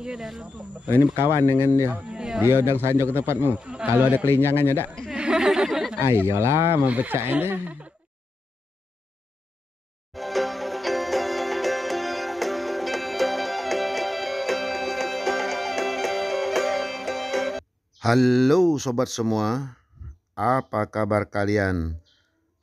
Iya. Oh, ini kawan dengan dia. Iya. Dia udah sanjung ke tempatmu. Kalau ada kelinjangannya dak. Ayolah, membecak ini. Halo sobat semua, apa kabar kalian?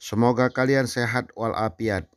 Semoga kalian sehat walafiat.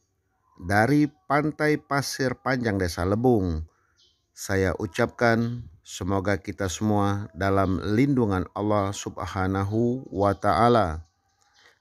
Dari pantai pasir panjang desa Lebung, saya ucapkan semoga kita semua dalam lindungan Allah subhanahu wa ta'ala.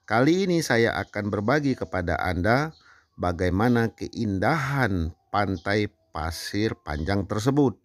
Kali ini saya akan berbagi kepada Anda bagaimana keindahan pantai pasir panjang tersebut.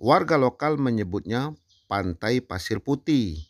Warga lokal menyebutnya pantai pasir putih.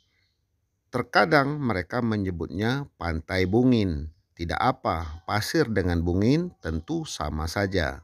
Terkadang mereka menyebutnya pantai bungin. Tidak apa, pasir dengan bungin tentu sama saja.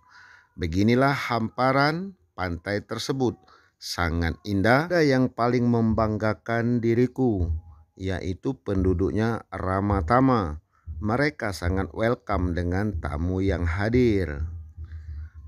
Beginilah hamparan pantai tersebut. Sangat indah. Ada yang paling membanggakan diriku, yaitu penduduknya ramah tamah. Mereka sangat welcome dengan tamu yang hadir.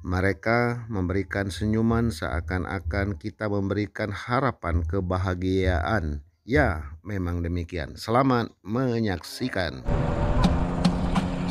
Mereka memberikan senyuman seakan-akan kita memberikan harapan kebahagiaan. Ya, memang demikian. Selamat menyaksikan.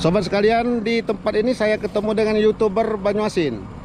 Sobat sekalian, di tempat ini saya ketemu dengan YouTuber Banyuasin.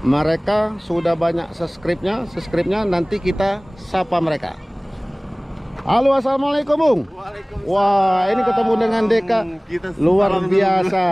Mereka sudah banyak subscribe-nya, subscribe-nya nanti kita sapa mereka. Halo, Assalamualaikum, Bung. Wah, ini ketemu dengan Deka luar biasa.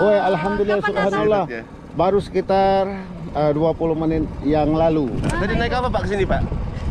Woi, alhamdulillah subhanallah. Baru sekitar eh, 20 menit yang lalu. Tadi naik apa Pak ke sini Pak?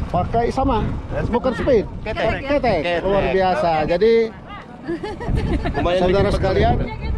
Pakai sama, bukan speed. Ketek. Ketek, Ketek. luar biasa. Jadi saudara sekalian.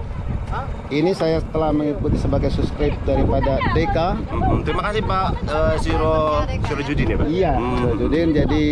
Ini saya telah mengikuti sebagai subscribe daripada Deka. Hmm, terima kasih Pak eh, Siro Siro Judin ya Pak. Iya, Hmm. Jodin. Jadi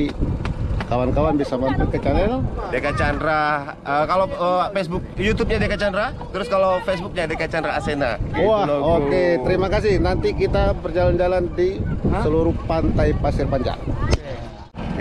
kawan-kawan bisa mampir ke channel. Deka Chandra. Eh, kalau eh, Facebook, YouTube-nya Deka Chandra. Terus kalau Facebook-nya Deka Chandra Asena. Gitu Wah, oke. Terima kasih. Nanti kita berjalan-jalan di seluruh pantai Pasir Panjang.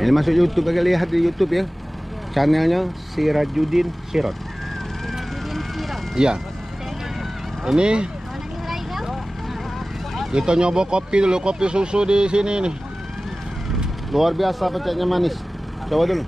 Ini masuk YouTube, bagi lihat di YouTube ya. Channelnya Sirajudin Sirot. Iya. Ini kita nyoba kopi dulu, kopi susu di sini nih. Luar biasa pecahnya manis. Coba dulu.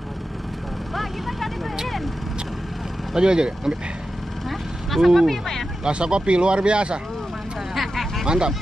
Lagi lagi, ambil. Uh, rasa kopi luar biasa. Mantap.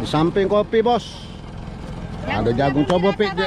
Di samping kopi, Bos. Ada jagung coba, Pik. Di,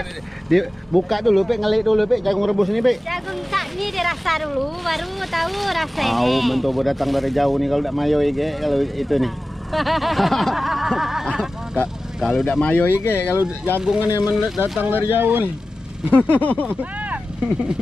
di- buka dulu, Pik. Ngelik dulu, Pik. Jagung rebus ini, Pik. Jagung tak ini dirasa dulu, baru tahu rasanya. Tahu mencoba datang dari jauh nih kalau tidak mayo iki kalau itu nih. Ka- kalau tidak mayo iki kalau jagungan yang men- datang dari jauh nih.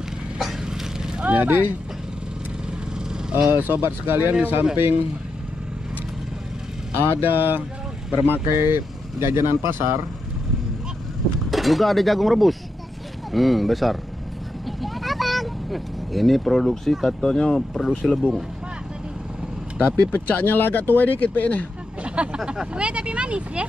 Jadi eh, sobat sekalian di samping ada bermakai jajanan pasar juga ada jagung rebus. Hmm, besar. Ini produksi katanya produksi lebung. Tapi pecahnya agak tua dikit Pak ini. Kue tapi manis ya.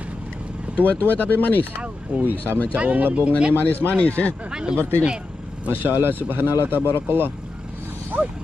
Tua-tua tapi manis. Wih, sama cak wong lebung ini manis-manis ya. Sepertinya. Masya Allah, subhanallah, tabarakallah.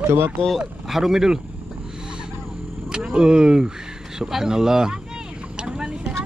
Coba kau harumi dulu. Uh, subhanallah.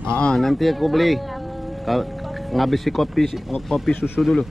Ah, nanti aku beli. Kalau ngabisi kopi kopi susu dulu.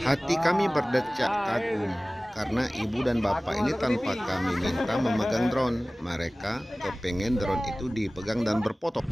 Hati kami berdecak kagum karena ibu dan bapak ini tanpa kami minta memegang drone. Mereka kepengen drone itu dipegang dan berfoto.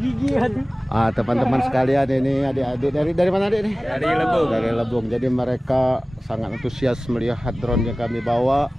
Ah, teman-teman sekalian ini adik-adik dari dari mana adik nih? Dari Lebung. Dari Lebung. Jadi mereka sangat antusias melihat drone yang kami bawa.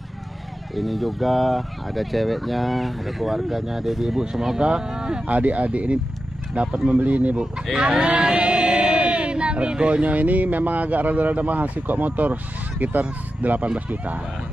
Ini juga ada ceweknya, ada keluarganya, ada ibu. Semoga adik-adik ini dapat membeli ini, Bu. Harganya ini memang agak rada-rada mahal sih kok motor sekitar 18 juta. Nah,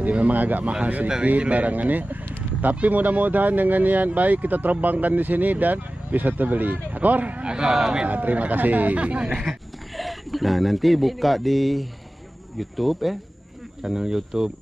jadi memang agak mahal sedikit barangannya. Tapi mudah-mudahan dengan niat baik kita terbangkan di sini dan bisa terbeli. Akor? Nah, terima kasih. Nah, nanti buka di YouTube ya. Channel YouTube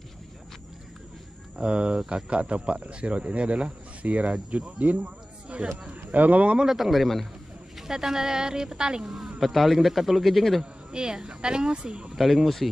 eh, kakak atau Pak Sirot ini adalah Sirajuddin Sirot. Eh, ngomong-ngomong datang dari mana? Datang dari Petaling. Petaling dekat Tulu Gejing itu? Iya, Petaling Musi. Petaling Musi.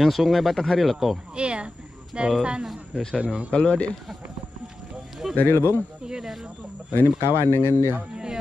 Yang Sungai Batanghari Leko. Iya, dari Oh, sana. Dari sana. Kalau adik Dari Lebung? Iya dari Lebung. Oh, ini kawan dengan dia.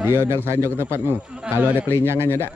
Dia udah sanjung ke tempatmu. Kalau ada kelinjangannya dak.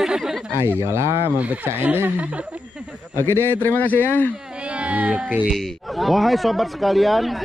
Ayolah membecak ini. Oke deh, terima kasih ya. Iya, Oke. Wahai sobat sekalian.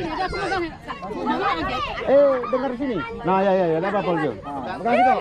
Eh, dengar sini. Nah, ya ya ya, ada apa Poljo? Makasih kok.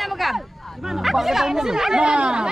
Pak ketemu. Nah,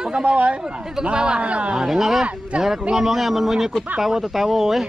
pegang bawah ya. Nah, dengar ya. Dengar aku ngomongnya men ikut tawo tetawo eh.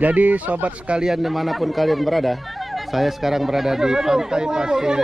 Jadi sobat sekalian di mana pun kalian berada, saya sekarang berada di pantai pasir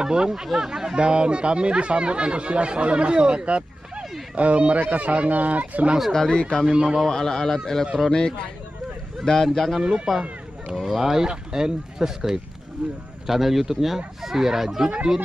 Lebung dan kami disambut antusias oleh masyarakat. Eh, mereka sangat senang sekali kami membawa alat-alat elektronik dan jangan lupa like and subscribe. Channel YouTube-nya Sirajuddin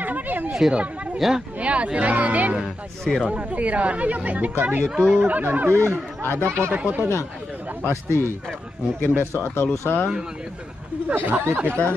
Siron ya. Ya, Sirajuddin Nah, Siron. Siron. Nah, buka di YouTube nanti ada foto-fotonya. Pasti. Mungkin besok atau lusa nanti kita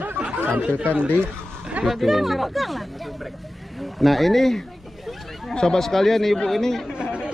tampilkan di YouTube. Nah ini sobat sekalian ibu ini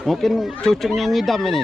mungkin cucunya ngidam ini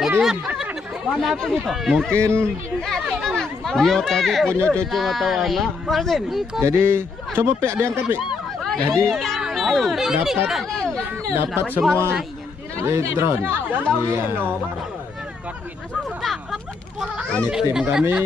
jadi mungkin dia tadi punya cucu atau anak. Jadi coba pek diangkat pek. Jadi dapat dapat semua di drone. Iya. Ini tim kami.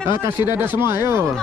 Ah, kasih dada semua yuk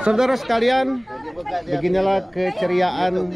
Saudara sekalian, beginilah keceriaan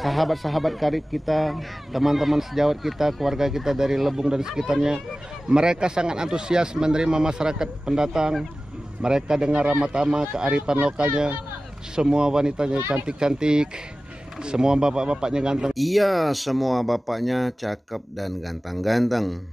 sahabat-sahabat karib kita, teman-teman sejawat kita, keluarga kita dari Lebung dan sekitarnya. Mereka sangat antusias menerima masyarakat pendatang. Mereka dengar ramah tamah kearifan lokalnya. Semua wanitanya cantik-cantik, semua bapak-bapaknya ganteng. Iya, semua bapaknya cakep dan ganteng-ganteng.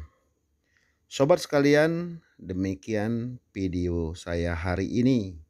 Sobat sekalian, demikian video saya hari ini.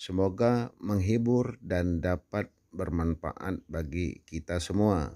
Semoga menghibur dan dapat bermanfaat bagi kita semua.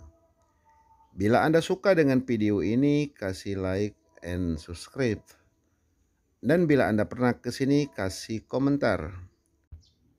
Bila Anda suka dengan video ini, kasih like and subscribe. Dan bila Anda pernah ke sini, kasih komentar.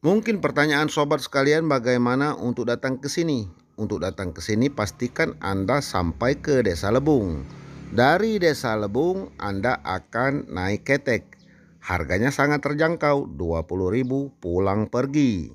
Mungkin pertanyaan sobat sekalian bagaimana untuk datang ke sini? Untuk datang ke sini pastikan Anda sampai ke Desa Lebung. Dari Desa Lebung Anda akan naik ketek. Harganya sangat terjangkau, 20.000 pulang pergi.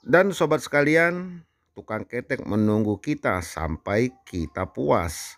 Dan sobat sekalian, tukang ketek menunggu kita sampai kita puas.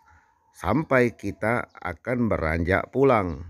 Sampai kita akan beranjak pulang.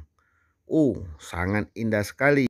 Uh, sangat indah sekali.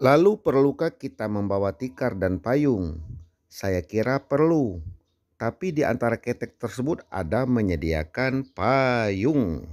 Lalu perlukah kita membawa tikar dan payung? Saya kira perlu. Tapi di antara ketek tersebut ada menyediakan payung.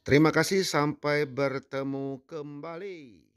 Terima kasih sampai bertemu kembali.